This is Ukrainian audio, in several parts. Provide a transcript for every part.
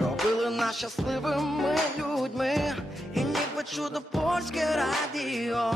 робили нас щасливими людьми, і ніби чудо польське радіо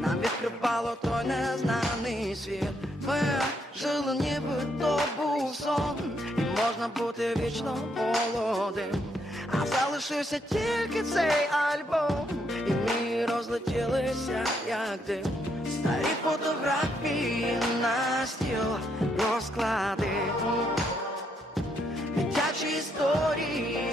нам відкривало той незнаний світ. Ми жили, ніби то був сон, і можна бути вічно молодим. А залишився тільки цей альбом, і ми розлетілися, як дим. Старі фотографії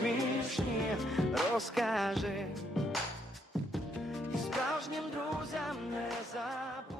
смішні розкажи. І справжнім друзям не забудь